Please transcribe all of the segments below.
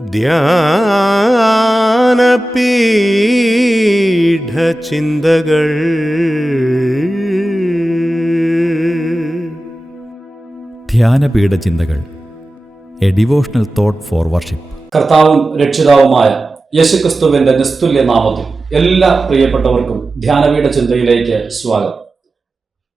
ധ്യാനപീഠചിന്തകൾ. ധ്യാനപീഠ ചിന്തകൾ a devotional thought for worship. കർത്താവും രക്ഷിതാവുമായ യേശുക്രിസ്തുവിന്റെ നിസ്തുല്യ നാമത്തിൽ എല്ലാ പ്രിയപ്പെട്ടവർക്കും ധ്യാനപീഠ ചിന്തയിലേക്ക് സ്വാഗതം.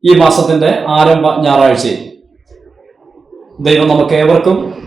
ഈ മാസത്തിന്റെ ആരംഭ ഞായറാഴ്ചയിൽ ദൈവം നമുക്ക് ഏവർക്കും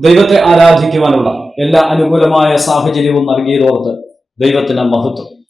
ദൈവത്തെ ആരാധിക്കുവാനുള്ള എല്ലാ അനുകൂലമായ സാഹചര്യവും നൽകിയതോർത്ത് ദൈവത്തിന് മഹത്വം.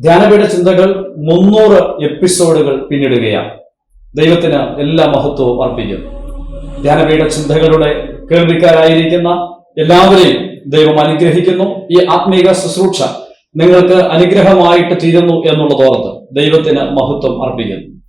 ധ്യാനപീഠ ചിന്തകൾ മുന്നൂറ് എപ്പിസോഡുകൾ പിന്നിടുകയാണ്. ദൈവത്തിന് എല്ലാ മഹത്വവും അർപ്പിക്കുന്നു. ധ്യാനപീഠ ചിന്തകളുടെ കേൾവിക്കാരായിരിക്കുന്ന എല്ലാവരെയും ദൈവം അനുഗ്രഹിക്കുന്നു. ഈ ആത്മീക ശുശ്രൂഷ നിങ്ങൾക്ക് അനുഗ്രഹമായിട്ട് തീരുന്നു എന്നുള്ളതോർത്ത് ദൈവത്തിന് മഹത്വം അർപ്പിക്കുന്നു.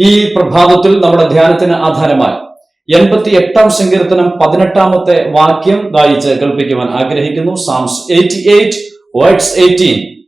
ഈ പ്രഭാതത്തിൽ നമ്മുടെ ധ്യാനത്തിന് ആധാരമായി എൺപത്തി എട്ടാം സങ്കീർത്തനം പതിനെട്ടാമത്തെ വാക്യം വായിച്ച് കേൾപ്പിക്കുവാൻ ആഗ്രഹിക്കുന്നു. Psalms eighty eight words eighteen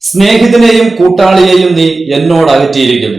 സ്നേഹിതനെയും കൂട്ടാളിയെയും നീ എന്നോട് അകറ്റിയിരിക്കുന്നു.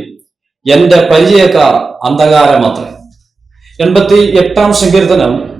എന്റെ പരിചയക്കാർ അന്ധകാരമത്രേ. എൺപത്തി എട്ടാം സങ്കീർത്തനം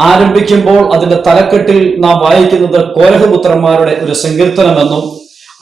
ആരംഭിക്കുമ്പോൾ അതിന്റെ തലക്കെട്ടിൽ നാം വായിക്കുന്നത് കോരഹപുത്രന്മാരുടെ ഒരു സങ്കീർത്തനമെന്നും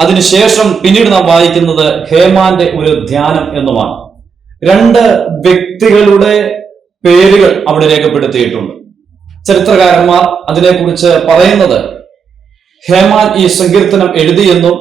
അതിനുശേഷം പിന്നീട് നാം വായിക്കുന്നത് ഹേമാന്റെ ഒരു ധ്യാനം എന്നുമാണ്. രണ്ട് വ്യക്തികളുടെ പേരുകൾ അവിടെ രേഖപ്പെടുത്തിയിട്ടുണ്ട്. ചരിത്രകാരന്മാർ അതിനെക്കുറിച്ച് പറയുന്നത് ഹേമാൻ ഈ സങ്കീർത്തനം എഴുതിയെന്നും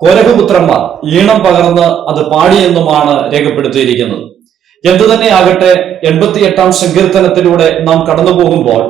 കോരഹപുത്രന്മാർ ഈണം പകർന്ന് അത് പാടിയെന്നുമാണ് രേഖപ്പെടുത്തിയിരിക്കുന്നത്. എന്തു തന്നെ ആകട്ടെ എൺപത്തിയെട്ടാം സങ്കീർത്തനത്തിലൂടെ നാം കടന്നു പോകുമ്പോൾ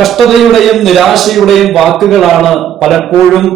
കഷ്ടതയുടെയും നിരാശയുടെയും വാക്കുകളാണ് പലപ്പോഴും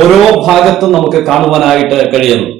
ഓരോ ഭാഗത്തും നമുക്ക് കാണുവാനായിട്ട് കഴിയുന്നത്.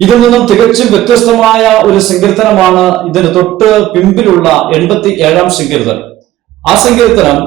ഇതിൽ നിന്നും തികച്ചും വ്യത്യസ്തമായ ഒരു സങ്കീർത്തനമാണ് ഇതിന് തൊട്ട് പിമ്പിലുള്ള എൺപത്തി ഏഴാം സങ്കീർത്തനം. ആ സങ്കീർത്തനം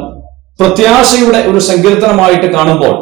പ്രത്യാശയുടെ ഒരു സങ്കീർത്തനമായിട്ട് കാണുമ്പോൾ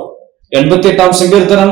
എൺപത്തിയെട്ടാം സങ്കീർത്തനം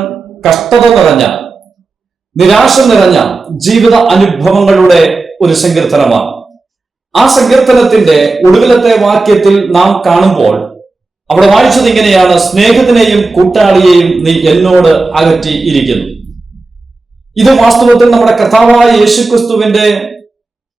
കഷ്ടത നിറഞ്ഞ നിരാശ നിറഞ്ഞ ജീവിത അനുഭവങ്ങളുടെ ഒരു സങ്കീർത്തനമാണ്. ആ സങ്കീർത്തനത്തിന്റെ ഒടുവിലത്തെ വാക്യത്തിൽ നാം കാണുമ്പോൾ അവിടെ വായിച്ചത് ഇങ്ങനെയാണ് സ്നേഹത്തിനെയും കൂട്ടാളിയെയും നീ എന്നോട് അകറ്റി ഇരിക്കുന്നു. ഇത് വാസ്തവത്തിൽ നമ്മുടെ കർത്താവായ യേശുക്രിസ്തുവിന്റെ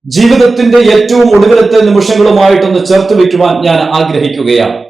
ജീവിതത്തിന്റെ ഏറ്റവും ഒടുവിലത്തെ നിമിഷങ്ങളുമായിട്ടൊന്ന് ചേർത്ത് വയ്ക്കുവാൻ ഞാൻ ആഗ്രഹിക്കുകയാണ്.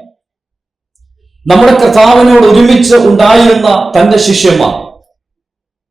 നമ്മുടെ കർത്താവിനോട് ഒരുമിച്ച് ഉണ്ടായിരുന്ന തന്റെ ശിഷ്യന്മാർ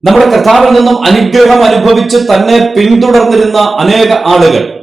നമ്മുടെ കർത്താവിൽ നിന്നും അനുഗ്രഹം അനുഭവിച്ച് തന്നെ പിന്തുടർന്നിരുന്ന അനേക ആളുകൾ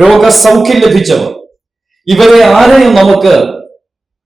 രോഗസൗഖ്യം ലഭിച്ചവർ ഇവരെ ആരെയും നമുക്ക്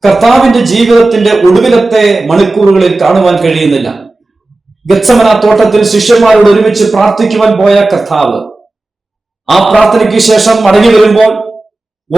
കർത്താവിന്റെ ജീവിതത്തിന്റെ ഒടുവിലത്തെ മണിക്കൂറുകളിൽ കാണുവാൻ കഴിയുന്നില്ല. ഗത്സമന തോട്ടത്തിൽ ശിഷ്യന്മാരോട് ഒരുമിച്ച് പ്രാർത്ഥിക്കുവാൻ പോയ കർത്താവ്. ആ പ്രാർത്ഥനയ്ക്ക് ശേഷം മടങ്ങി വരുമ്പോൾ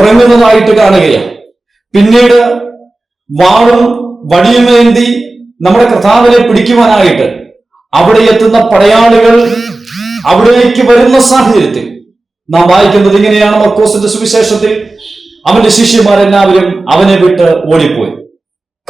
ഉറങ്ങുന്നതായിട്ട് കാണുകയാണ്. പിന്നീട് വാളും വടിയുമേന്തി നമ്മുടെ കർത്താവിനെ പിടിക്കുവാനായിട്ട് അവിടെ എത്തുന്ന പടയാളികൾ അവിടേക്ക് വരുന്ന സാഹചര്യത്തിൽ നാം വായിക്കുന്നത് ഇങ്ങനെയാണ് മർക്കോസിന്റെ സുവിശേഷത്തിൽ. അവന്റെ ശിഷ്യന്മാരെല്ലാവരും അവനെ വിട്ട് ഓടിപ്പോയി.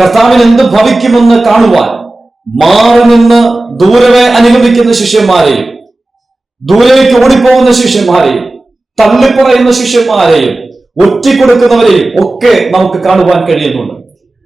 കർത്താവിന് എന്ത് ഭവിക്കുമെന്ന് കാണുവാൻ മാറി നിന്ന് ദൂരമേ അനുഗമിക്കുന്ന ശിഷ്യന്മാരെയും ദൂരേക്ക് ഓടിപ്പോകുന്ന ശിഷ്യന്മാരെയും തള്ളിപ്പറയുന്ന ശിഷ്യന്മാരെയും ഒറ്റിക്കൊടുക്കുന്നവരെയും ഒക്കെ നമുക്ക് കാണുവാൻ കഴിയുന്നുണ്ട്.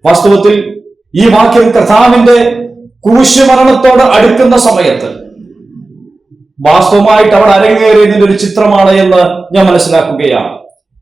വാസ്തവത്തിൽ ഈ വാക്യം കഥാവിന്റെ കൂശ്യമരണത്തോട് അടുക്കുന്ന സമയത്ത് വാസ്തവമായിട്ട് അവിടെ അരങ്ങേറിയതിന്റെ ഒരു ചിത്രമാണ് എന്ന് ഞാൻ മനസ്സിലാക്കുകയാണ്.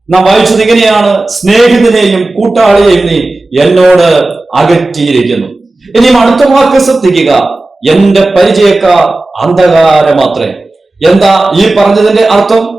നാം വായിച്ചത് ഇങ്ങനെയാണ് സ്നേഹിതനെയും കൂട്ടാളിയെയും നീ എന്നോട് അകറ്റിയിരിക്കുന്നു. ഇനിയും അടുത്ത വാക്ക് ശ്രദ്ധിക്കുക. എന്റെ പരിചയക്കാർ അന്ധകാരമാത്രേ. എന്താ ഈ പറഞ്ഞതിന്റെ അർത്ഥം?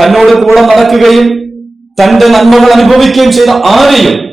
തന്നോട് കൂടെ നടക്കുകയും തന്റെ നന്മകൾ അനുഭവിക്കുകയും ചെയ്ത ആരെയും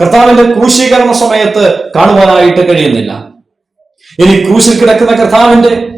കർത്താവിന്റെ ക്രൂശീകരണ സമയത്ത് കാണുവാനായിട്ട് കഴിയുന്നില്ല. ഇനി ക്രൂശിൽ കിടക്കുന്ന കർത്താവിന്റെ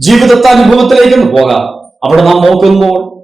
ജീവിതത്തെ അനുഭവത്തിലേക്ക് പോകാം. അവിടെ നാം നോക്കുമ്പോൾ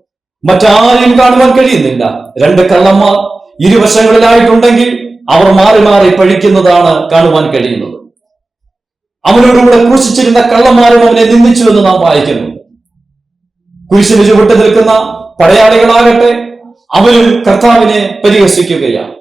മറ്റാരെയും കാണുവാൻ കഴിയുന്നില്ല. രണ്ട് കള്ളന്മാർ ഇരുവശങ്ങളിലായിട്ടുണ്ടെങ്കിൽ അവർ മാറി മാറി പഴിക്കുന്നതാണ് കാണുവാൻ കഴിയുന്നത്. അവനോടുകൂടെ ക്രൂശിച്ചിരുന്ന കള്ളന്മാരും അവനെ നിന്ദിച്ചു എന്ന് നാം വായിക്കുന്നു. കുരിശിന് ചുവട്ട് നിൽക്കുന്ന പടയാളികളാകട്ടെ അവരും കർത്താവിനെ പരിഹസിക്കുകയാണ്.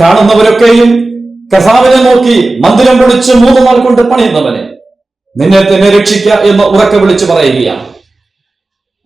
കാണുന്നവരൊക്കെയും കർത്താവിനെ നോക്കി മന്ദിരം പൊളിച്ച് മൂന്ന് നാൾ കൊണ്ട് പണിയുന്നവനെ നിന്നെ തന്നെ രക്ഷിക്ക എന്ന് ഉറക്കെ വിളിച്ച് പറയുകയാണ്.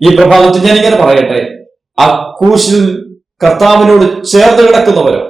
ഈ പ്രഭാതത്തിൽ ഞാൻ ഇങ്ങനെ പറയട്ടെ ആ കൂശിൽ കർത്താവിനോട് ചേർന്ന് കിടക്കുന്നവരോ?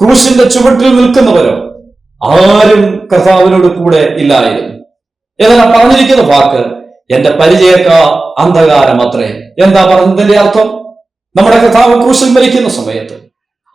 ക്രൂശിന്റെ ചുവട്ടിൽ നിൽക്കുന്നവരോ ആരും കർത്താവിനോട് കൂടെ ഇല്ലായിരുന്നു. എന്നാ പറഞ്ഞിരിക്കുന്ന വാക്ക് എന്റെ പരിചയക്ക അന്ധകാരം അത്രേ എന്താ പറഞ്ഞതിന്റെ അർത്ഥം? നമ്മുടെ കർത്താവ് ക്രൂശിൽ മരിക്കുന്ന സമയത്ത്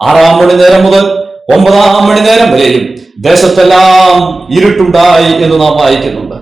ആറാം മണി നേരം മുതൽ ഒമ്പതാം മണി നേരം വരെയും ദേശത്തെല്ലാം ഇരുട്ടുണ്ടായി എന്ന് നാം വായിക്കുന്നുണ്ട്.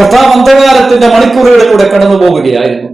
കർത്താവ് അന്ധകാരത്തിന്റെ മണിക്കൂറുകളിലൂടെ കടന്നു പോവുകയായിരുന്നു.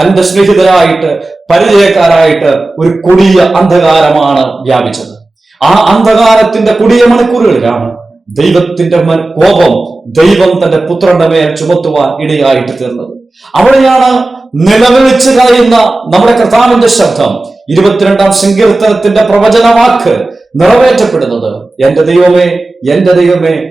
തന്റെ സ്നേഹിതരായിട്ട് പരിചയക്കാരായിട്ട് ഒരു കൊടിയ അന്ധകാരമാണ് വ്യാപിച്ചത്. ആ അന്ധകാരത്തിന്റെ കുടിയ മണിക്കൂറുകളിലാണ് ദൈവത്തിന്റെ കോപം ദൈവം തന്റെ പുത്രന്റെ മേൽ ചുമത്തുവാൻ ഇടയായിട്ട് തീർന്നത്. അവിടെയാണ് നിലവിളിച്ച് കളയുന്ന നമ്മുടെ കർത്താവിന്റെ ശബ്ദം. ഇരുപത്തിരണ്ടാം സങ്കീർത്തനത്തിന്റെ പ്രവചനവാക്ക് നിറവേറ്റപ്പെടുന്നത്. എന്റെ ദൈവമേ എന്റെ ദൈവമേ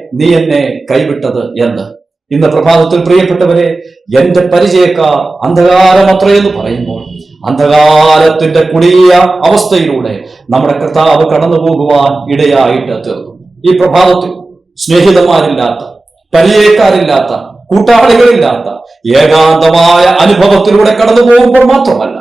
നീ എന്നെ കൈവിട്ടത് എന്ന്. ഇന്ന് പ്രഭാതത്തിൽ പ്രിയപ്പെട്ടവരെ എന്റെ പരിചയക്കാർ അന്ധകാരം അത്രയെന്ന് പറയുമ്പോൾ അന്ധകാരത്തിന്റെ കുടിയ അവസ്ഥയിലൂടെ നമ്മുടെ കർത്താവ് കടന്നു പോകുവാൻ ഇടയായിട്ട് തീർന്നു. ഈ പ്രഭാതത്തിൽ സ്നേഹിതന്മാരില്ലാത്ത പരിചയക്കാരില്ലാത്ത കൂട്ടാളികളില്ലാത്ത ഏകാന്തമായ അനുഭവത്തിലൂടെ കടന്നു പോകുമ്പോൾ മാത്രമല്ല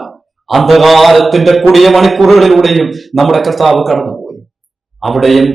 അന്ധകാരത്തിന്റെ കൊടിയ മണിക്കൂറുകളിലൂടെയും നമ്മുടെ കർത്താവ് കടന്നുപോയി. അവിടെയും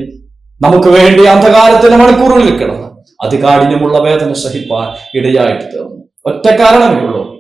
നമുക്ക് വേണ്ടി അന്ധകാരത്തിന്റെ മണിക്കൂറുകളിൽ കിടന്ന് അതികാഠിന്യമുള്ള വേദന സഹിപ്പാൻ ഇടയായിട്ട് തീർന്നു. ഒറ്റ കാരണമേ ഉള്ളൂ.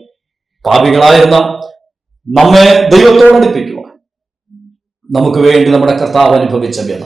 പാപികളായിരുന്ന നമ്മെ ദൈവത്തോടടുപ്പിക്കുവാൻ നമുക്ക് വേണ്ടി നമ്മുടെ കർത്താവ് അനുഭവിച്ച വ്യത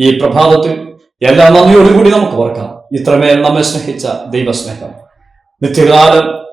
ഈ പ്രഭാതത്തിൽ എല്ലാ നന്ദിയോടുകൂടി നമുക്ക് ഓർക്കാം. ഇത്രമേൽ നമ്മെ സ്നേഹിച്ച ദൈവസ്നേഹം. നിത്യകാലം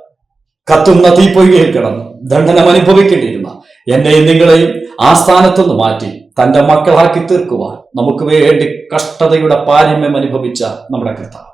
കത്തുന്ന തീപ്പൊയ്കയിൽ കിടന്ന് ദണ്ഡനം അനുഭവിക്കേണ്ടിയിരുന്ന എന്നെയും നിങ്ങളെയും ആ സ്ഥാനത്തുനിന്ന് മാറ്റി തന്റെ മക്കളാക്കി തീർക്കുവാൻ നമുക്ക് വേണ്ടി കഷ്ടതയുടെ പാരമ്യം അനുഭവിച്ച നമ്മുടെ കർത്താവ്.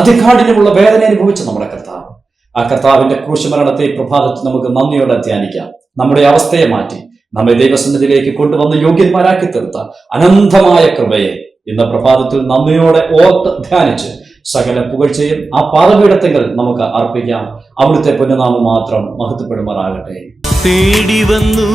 അതികാഠിന്യമുള്ള വേദന അനുഭവിച്ച നമ്മുടെ കർത്താവ്. ആ കർത്താവിന്റെ ക്രൂശമരണത്തെ പ്രഭാതത്തിൽ നമുക്ക് നന്ദിയോടെ ധ്യാനിക്കാം. നമ്മുടെ അവസ്ഥയെ മാറ്റി നമ്മെ ദൈവസന്നിധിയിലേക്ക് കൊണ്ടുവന്ന് യോഗ്യന്മാരാക്കി തീർത്ത അനന്തമായ കൃപയെ ഇന്ന് പ്രഭാതത്തിൽ നന്ദിയോടെ ഓർത്ത് ധ്യാനിച്ച് സകല പുകഴ്ചയും ആ പാദപീഠത്തെങ്കിൽ നമുക്ക് അർപ്പിക്കാം. അവിടുത്തെ പുനനാമം മാത്രം മഹത്വപ്പെടുമാറാകട്ടെ. തേടി വന്നു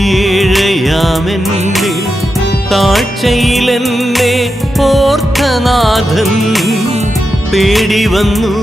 ഏഴയാമെന്നെ താഴ്ചയിലെന്നെ ഓർത്തനാഥൻ തേടി വന്നു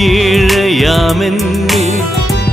ഏഴയാമെന്നെ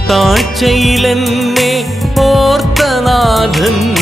താഴ്ചയിലെന്നെ ഓർത്തനാഥൻ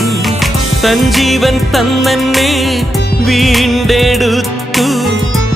തൻ ജീവൻ തന്നെന്നെ വീണ്ടെടുത്തു.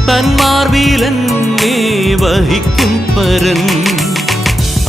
തന്മാർവീലെന്നെ വഹിക്കും പരൻ.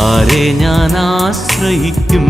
ആരെ ഞാൻ ആശ്രയിക്കും?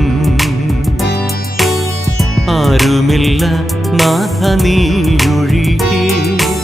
ആരുമില്ല നാഥ നീയൊഴികെ.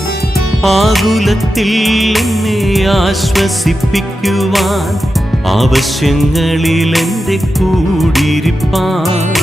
ആകുലത്തിൽ എന്നെ ആശ്വസിപ്പിക്കുവാൻ ആവശ്യങ്ങളിൽ എന്റെ കൂടിയിരിപ്പാൻ.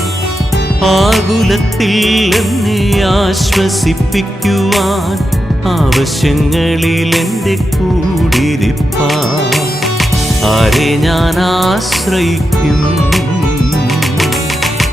ആകുലത്തിൽ എന്നെ ആശ്വസിപ്പിക്കുവാൻ ആവശ്യങ്ങളിൽ എന്റെ കൂടിയിരിപ്പാൻ. ആരെ ഞാൻ ആശ്രയിക്കും